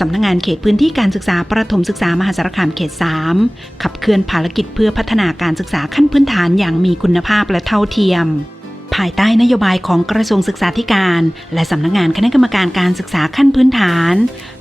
สำนักงงานเขตพื้นที่การศึกษาประถมศึกษามหาสารคามเขต 3 ขับเคลื่อนภารกิจเพื่อพัฒนาการศึกษาขั้นพื้นฐานอย่างมีคุณภาพและเท่าเทียม ภายใต้นโยบายของกระทรวงศึกษาธิการ และสำนักงานคณะกรรมการการศึกษาขั้นพื้นฐาน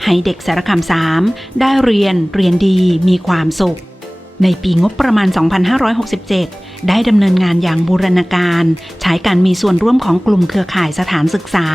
ให้เด็กสารคาม3ได้เรียน เรียนดี มีความสุข ในปีงบประมาณ 2567 ได้ดำเนินงานอย่างบูรณาการ ใช้การมีส่วนร่วมของกลุ่มเครือข่ายสถานศึกษา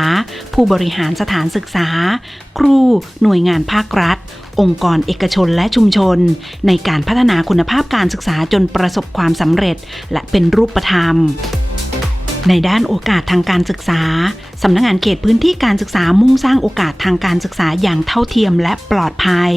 ผู้บริหารสถานศึกษา ครู หน่วยงานภาครัฐ องค์กรเอกชนและชุมชน ในการพัฒนาคุณภาพการศึกษาจนประสบความสำเร็จ และเป็นรูปธรรมในด้านโอกาสทางการศึกษา สำนักงานเขตพื้นที่การศึกษามุ่งสร้างโอกาสทางการศึกษาอย่างเท่าเทียมและปลอดภัย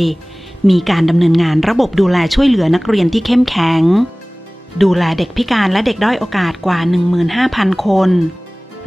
มีการดำเนินงานระบบดูแลช่วยเหลือนักเรียนที่เข้มแข็ง ดูแลเด็กพิการและเด็กด้อยโอกาสกว่า 15,000 คน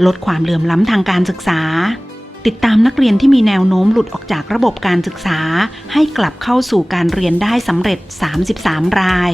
ลดความเหลื่อมล้ำทางการศึกษา ติดตามนักเรียนที่มีแนวโน้มหลุดออกจากระบบการศึกษา ให้กลับเข้าสู่การเรียนได้สำเร็จ 33 ราย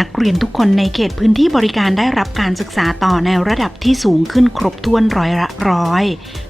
นักเรียนทุกคนในเขตพื้นที่บริการได้รับการศึกษาต่อในระดับที่สูงขึ้นครบถ้วนร้อยละร้อย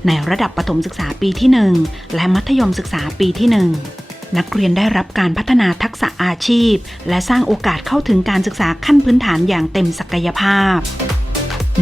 ในระดับประถมศึกษาปีที่ 1 และมัธยมศึกษาปีที่ 1 นักเรียนได้รับการพัฒนาทักษะอาชีพ และสร้างโอกาสเข้าถึงการศึกษาขั้นพื้นฐานอย่างเต็มศักยภาพ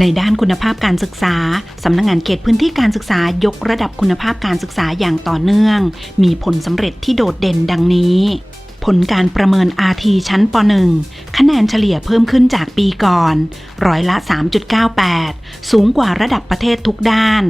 ในด้านคุณภาพการศึกษา สำนักงานเขตพื้นที่การศึกษายกระดับคุณภาพการศึกษาอย่างต่อเนื่อง มีผลสำเร็จที่โดดเด่นดังนี้ ผลการประเมิน RT ชั้นป .1 คะแนนเฉลี่ยเพิ่มขึ้นจากปีก่อน ร้อยละ 3.98 สูงกว่าระดับประเทศทุกด้าน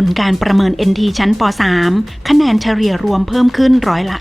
ผลการประเมิน NT ชั้นป .3 คะแนนเฉลี่ยรวมเพิ่มขึ้นร้อยละ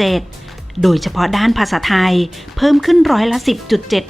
10.07 โดยเฉพาะด้านภาษาไทย เพิ่มขึ้นร้อยละ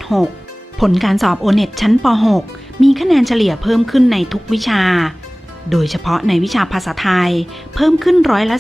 10.76 ผลการสอบโอเน็ตชั้นป .6 มีคะแนนเฉลี่ยเพิ่มขึ้นในทุกวิชา โดยเฉพาะในวิชาภาษาไทย เพิ่มขึ้นร้อยละ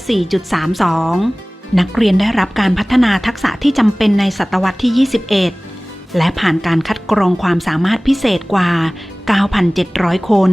4.32 นักเรียนได้รับการพัฒนาทักษะที่จำเป็นในศตวรรษที่ 21 และผ่านการคัดกรองความสามารถพิเศษกว่า 9,700 คน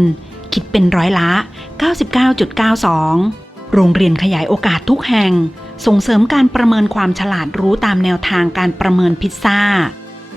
คิดเป็นร้อยละ 99.92 โรงเรียนขยายโอกาสทุกแห่ง ส่งเสริมการประเมินความฉลาดรู้ตามแนวทางการประเมินพิซซ่า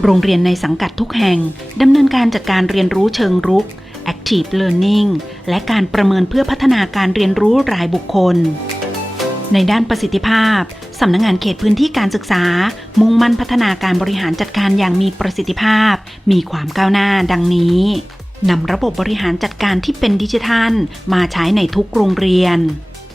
โรงเรียนในสังกัดทุกแห่งดำเนินการจัดการเรียนรู้เชิงรุก Active Learning และการประเมินเพื่อพัฒนาการเรียนรู้รายบุคคล ในด้านประสิทธิภาพ สำนักงงานเขตพื้นที่การศึกษา มุ่งมั่นพัฒนาการบริหารจัดการอย่างมีประสิทธิภาพ มีความก้าวหน้าดังนี้ นำระบบบริหารจัดการที่เป็นดิจิทัล มาใช้ในทุกโรงเรียน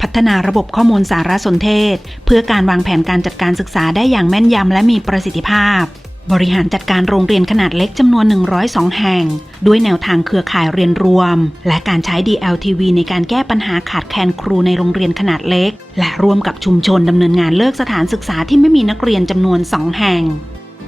พัฒนาระบบข้อมูลสารสนเทศ เพื่อการวางแผนการจัดการศึกษาได้อย่างแม่นยำและมีประสิทธิภาพ บริหารจัดการโรงเรียนขนาดเล็กจำนวน 102 แห่ง ด้วยแนวทางเครือข่ายเรียนรวม และการใช้ DLTV ในการแก้ปัญหาขาดแคลนครูในโรงเรียนขนาดเล็ก และร่วมกับชุมชนดำเนินงานเลิกสถานศึกษาที่ไม่มีนักเรียนจำนวน 2 แห่ง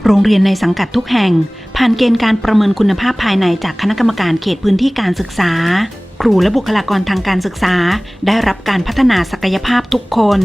โรงเรียนในสังกัดทุกแห่ง ผ่านเกณฑ์การประเมินคุณภาพภายในจากคณะกรรมการเขตพื้นที่การศึกษา ครูและบุคลากรทางการศึกษา ได้รับการพัฒนาศักยภาพทุกคน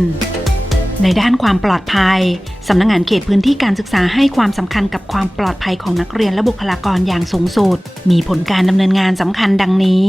ในด้านความปลอดภัย สำนักงานเขตพื้นที่การศึกษาให้ความสำคัญกับความปลอดภัยของนักเรียนและบุคลากรอย่างสูงสุด มีผลการดำเนินงานสำคัญดังนี้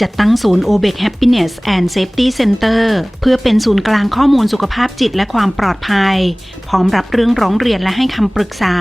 จัดตั้งศูนย์ OBEC Happiness and Safety Center เพื่อเป็นศูนย์กลางข้อมูลสุขภาพจิตและความปลอดภัย พร้อมรับเรื่องร้องเรียนและให้คำปรึกษา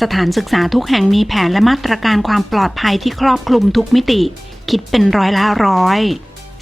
สถานศึกษาทุกแห่งมีแผนและมาตรการความปลอดภัยที่ครอบคลุมทุกมิติ คิดเป็นร้อยละร้อย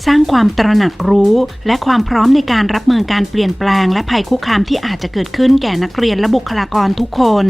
สร้างความตระหนักรู้ และความพร้อมในการรับมือการเปลี่ยนแปลง และภัยคุกคามที่อาจจะเกิดขึ้นแก่นักเรียนและบุคลากรทุกคน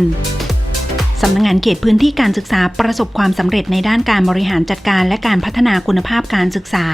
สำนักงงานเขตพื้นที่การศึกษาประสบความสำเร็จในด้านการบริหารจัดการและการพัฒนาคุณภาพการศึกษา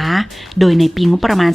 โดยในปีงบประมาณ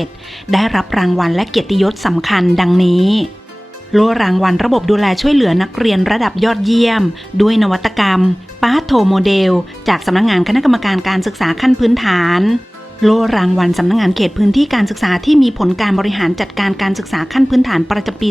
2567 ได้รับรางวัลและเกียรติยศสำคัญดังนี้โล่รางวัลระบบดูแลช่วยเหลือนักเรียนระดับยอดเยี่ยม ด้วยนวัตกรรมปาโทโมเดล จากสำนักงงานคณะกรรมการการศึกษาขั้นพื้นฐาน โล่รางวัลสำนักงงานเขตพื้นที่การศึกษาที่มีผลการบริหารจัดการการศึกษาขั้นพื้นฐานประจำปี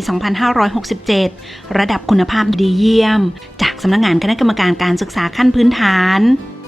2567 ระดับคุณภาพดีเยี่ยม จากสำนักงงานคณะกรรมการการศึกษาขั้นพื้นฐาน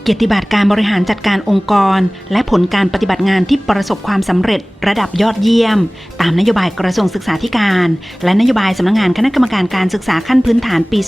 เกียรติบัตรการบริหารจัดการองค์กร และผลการปฏิบัติงานที่ประสบความสำเร็จระดับยอดเยี่ยม ตามนโยบายกระทรวงศึกษาธิการ และนโยบายสำนักงานคณะกรรมการการศึกษาขั้นพื้นฐานปี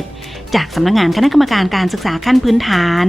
2567 จากสำนักงานคณะกรรมการการศึกษาขั้นพื้นฐาน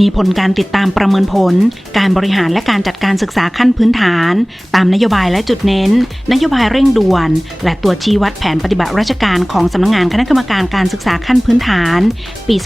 มีผลการติดตามประเมินผล การบริหารและการจัดการศึกษาขั้นพื้นฐาน ตามนโยบายและจุดเน้น นโยบายเร่งด่วน และตัวชี้วัดแผนปฏิบัติราชการของสำนักงานคณะกรรมการการศึกษาขั้นพื้นฐาน ปี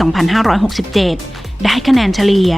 2567 ได้คะแนนเฉลี่ย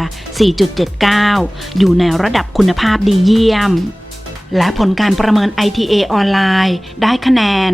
4.79 อยู่ในระดับคุณภาพดีเยี่ยมและผลการประเมิน ITA ออนไลน์ ได้คะแนน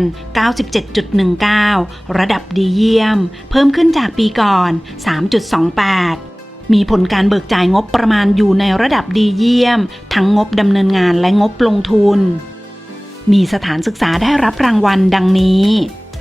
97.19 ระดับดีเยี่ยม เพิ่มขึ้นจากปีก่อน 3.28 มีผลการเบิกจ่ายงบประมาณอยู่ในระดับดีเยี่ยม ทั้งงบดำเนินงานและงบลงทุน มีสถานศึกษาได้รับรางวัลดังนี้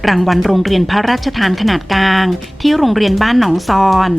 รางวัลโรงเรียนพระราชทานขนาดกลาง ที่โรงเรียนบ้านหนองซอน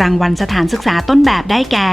รางวัลสถานศึกษาต้นแบบได้แก่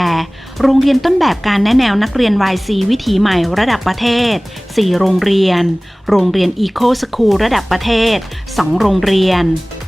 โรงเรียนต้นแบบการแนะแนวนักเรียน YC วิถีใหม่ระดับประเทศ 4 โรงเรียน โรงเรียน Eco School ระดับประเทศ 2 โรงเรียน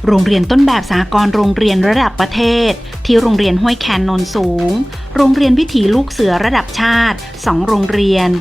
โรงเรียนต้นแบบสากลโรงเรียนระดับประเทศ ที่โรงเรียนห้วยแคนนนสูง โรงเรียนวิถีลูกเสือระดับชาติ 2 โรงเรียน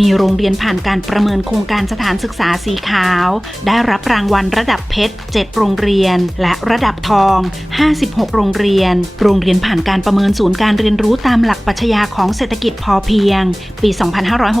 มีโรงเรียนผ่านการประเมินโครงการสถานศึกษาสีขาว ได้รับรางวัลระดับเพชร 7 โรงเรียน และระดับทอง 56 โรงเรียน โรงเรียนผ่านการประเมินศูนย์การเรียนรู้ตามหลักปรัชญาของเศรษฐกิจพอเพียง ปี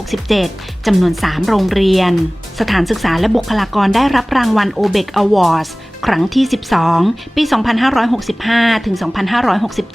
2567จำนวน 3 โรงเรียนสถานศึกษาและบุคลากรได้รับรางวัล OBEC Awards ครั้งที่ 12 ปี 2565 ถึง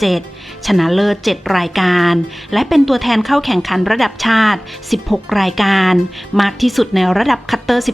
2567 ชนะเลิศ 7 รายการ และเป็นตัวแทนเข้าแข่งขันระดับชาติ 16 รายการ มากที่สุดในระดับคัตเตอร์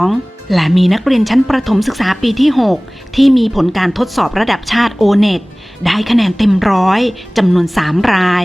12และมีนักเรียนชั้นประถมศึกษาปีที่ 6 ที่มีผลการทดสอบระดับชาติ O-NET ได้คะแนนเต็มร้อยจำนวน 3 ราย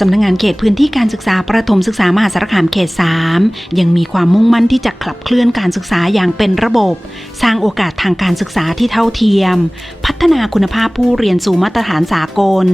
สำนักงงานเขตพื้นที่การศึกษาประถมศึกษามหาสารคามเขต 3 ยังมีความมุ่งมั่นที่จะขับเคลื่อนการศึกษาอย่างเป็นระบบ สร้างโอกาสทางการศึกษาที่เท่าเทียม พัฒนาคุณภาพผู้เรียนสู่มาตรฐานสากล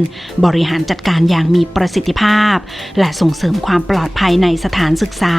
บริหารจัดการอย่างมีประสิทธิภาพ และส่งเสริมความปลอดภัยในสถานศึกษา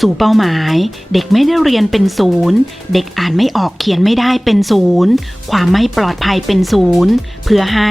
สู่เป้าหมาย เด็กไม่ได้เรียนเป็นศูนย์ เด็กอ่านไม่ออกเขียนไม่ได้เป็นศูนย์ความไม่ปลอดภัยเป็นศูนย์เพื่อให้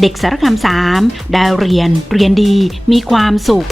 เด็กสารคามสามได้เรียนเรียนดี มีความสุข